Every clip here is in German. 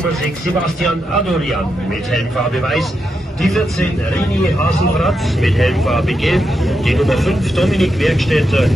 6 Sebastian Adorian mit Helmfarbe Weiß, die 14 Rini Hasenratz mit Helmfarbe Gelb, die Nummer 5 Dominik Werkstätter,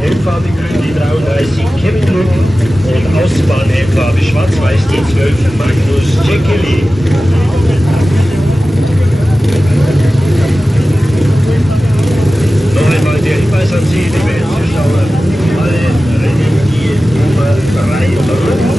Helmfarbe Grün die 33 Kevin Lück und Außenbahn Helmfarbe Schwarz-Weiß die 12 Magnus Cekeli. Noch einmal der Hinweis an Sie, liebe Zuschauer, alle Rennen, die Nummer 3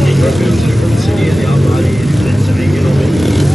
nicht mehr kürzer funktionieren, die haben alle ihre Plätze weggenommen.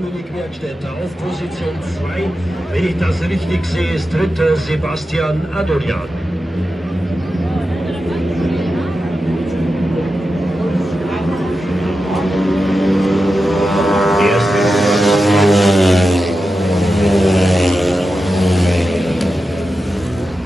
Dominik Werkstätter auf Position 2. Wenn ich das richtig sehe, ist dritter Sebastian Adorian.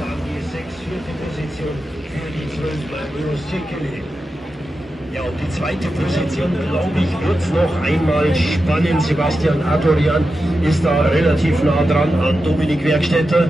Dann die 6, vierte Position für die 12 Magnus Cekeli. Ja, und die zweite Position, glaube ich, wird es noch einmal spannend. Sebastian Adorian ist da relativ nah dran an Dominik Werkstätter.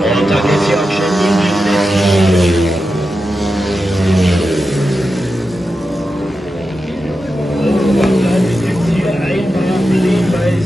Und dann ist sie auch schon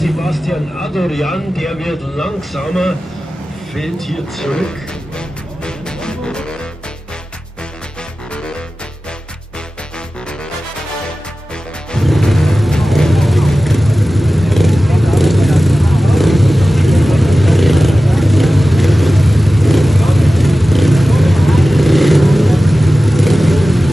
Sebastian Adorian, der wird langsamer, fällt hier zurück.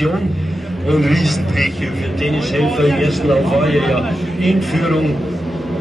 Spitzenposition. Und Riesenpeche für Dennis Helfer im ersten Lauf war er ja in Führung.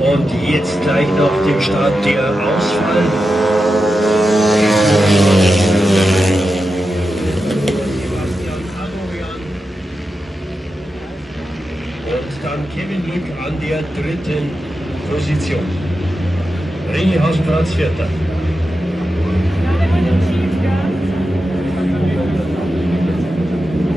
Und jetzt gleich nach dem Start der Ausfall. Und dann Kevin Lück an der dritten Position. Ringhausen Platz vierter.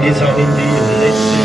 Dann geht auch in die letzte.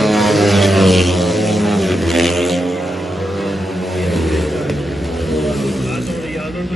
Adrian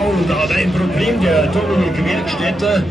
und hat ein Problem, der Dominik Werkstätter,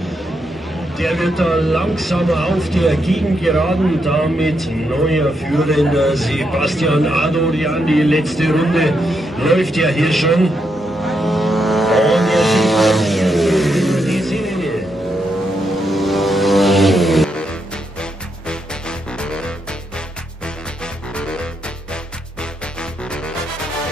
der wird da langsamer auf der Gegengeraden, damit neuer Führender Sebastian Adorian. Die letzte Runde läuft ja hier schon.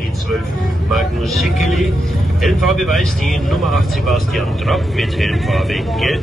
Die 12 Magnus Sickeli. Helmfarbe weiß die Nummer 8 Sebastian Trapp mit Helmfarbe Gelb.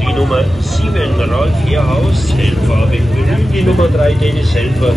Die Nummer 7 Ralf Herhaus, Helmfarbe Grün. Die Nummer 3 Dennis Helfer.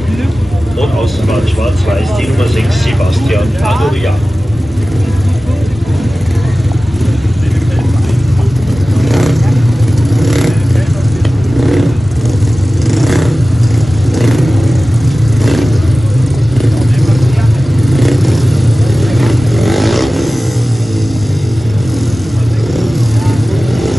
Und Außenbahn Schwarz-Weiß die Nummer 6 Sebastian Adorian.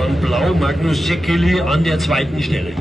Dann Blau Magnus Zekeli an der zweiten Stelle.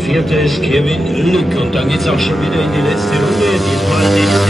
Vierter ist Kevin Lück und dann geht es auch schon wieder in die letzte Runde. Diesmal nächste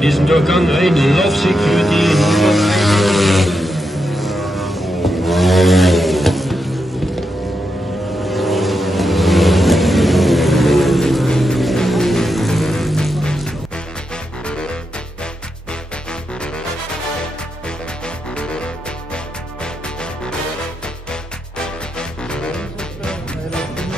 in diesem Durchgang ein Laufsieg für die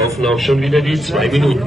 laufen auch schon wieder die zwei Minuten.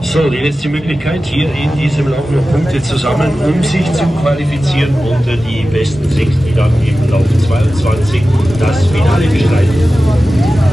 So die letzte Möglichkeit, hier in diesem Lauf noch Punkte zu sammeln, um sich zu qualifizieren unter die besten sechs, die dann im Lauf 22 das Finale bestreiten.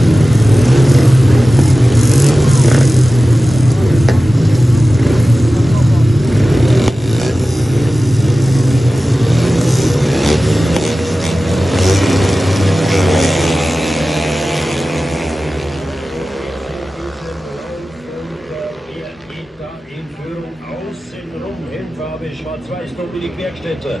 Schwarz-Weiß Dominik Werkstätter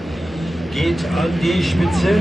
geht an die Spitze.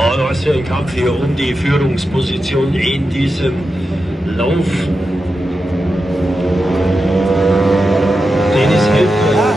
Oh, du hast ja einen Kampf hier um die Führungsposition in diesem Lauf. Dennis Helfer.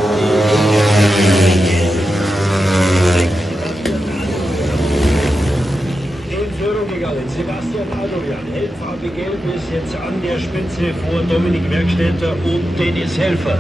In Führung gegangen. Sebastian Adorian, Hellfarbe Gelb ist jetzt an der Spitze vor Dominik Werkstätter und Dennis Helfer.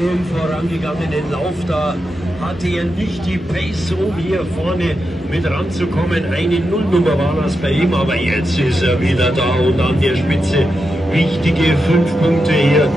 Im vorangegangenen Lauf, da hatte er nicht die Pace, um hier vorne mit ranzukommen. Eine Nullnummer war das bei ihm, aber jetzt ist er wieder da und an der Spitze wichtige fünf Punkte hier.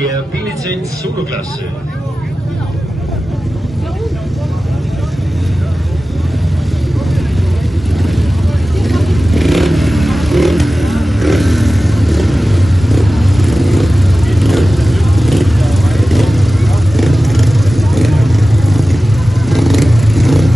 Der B-Lizenz Solo-Klasse.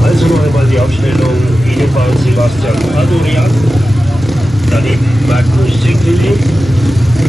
Also noch einmal die Aufstellung. Ihnen waren Sebastian Adorian, daneben Markus Zinkeli,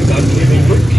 dann Kevin Lück,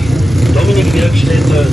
Dominik Werkstätter,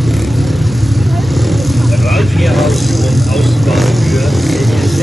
Ralf Herhaus und Außenbahn für Dennis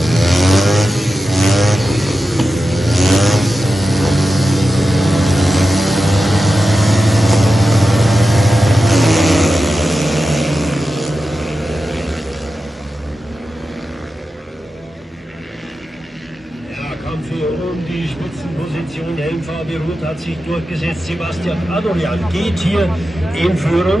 um die Spitzenposition. Helm Fabio Ruth hat sich durchgesetzt. Sebastian Adorian geht hier in Führung.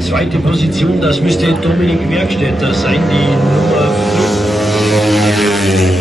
Zweite Position, das müsste Dominik Werkstätter sein, die Nummer 5.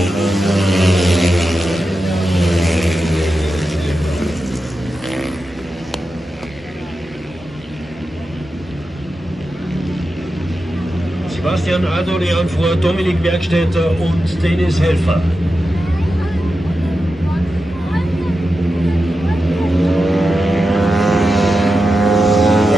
Sebastian Adorian vor Dominik Bergstädter und Dennis Helfer.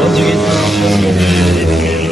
Und so geht's